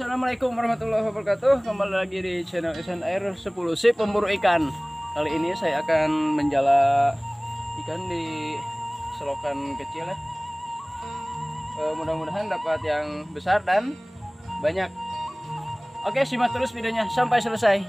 Assalamualaikum warahmatullahi wabarakatuh. Kembali lagi di channel Isan Air 10 si pemburu ikan. Kali ini saya akan menjala ikan di selokan kecil ya. E, Mudah-mudahan dapat yang besar dan banyak. Oke simak terus videonya sampai selesai.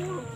Oke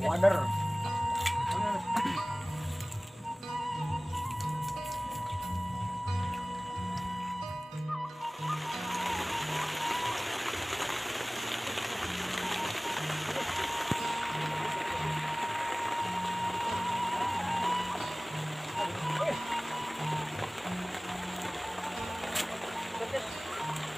water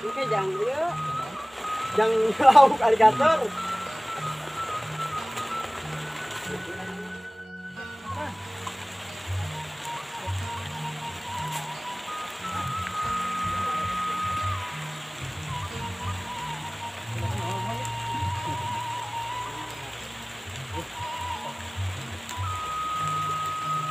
Oke, jangan ya. Jangan lauk alligator.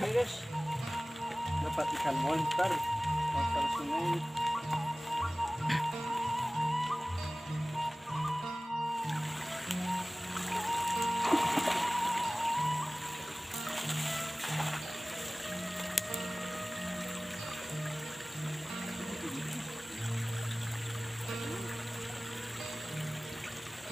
Guys. Dapat ikan monster. Monster sungai.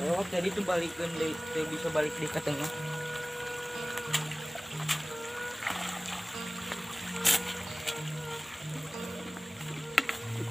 Oh jadi itu balikin deh teh bisa balik di ke tengah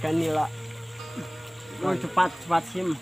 Ikan nila. Oh, cepat, cepat sim.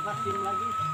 Sim lagi.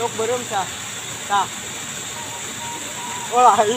Yok bölüm ta. Ta. Olay.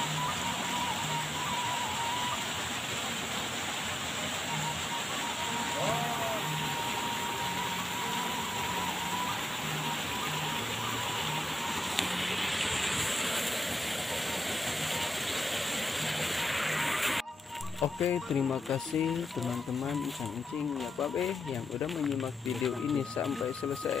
Oke, terima kasih teman-teman Isang Encing ya Babe yang udah menyimak video ini sampai selesai.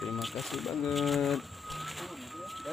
Terima kasih banget.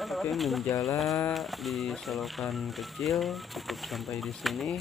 Oke, menjala di selokan kecil cukup sampai di sini.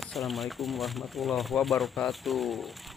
Assalamualaikum warahmatullahi wabarakatuh.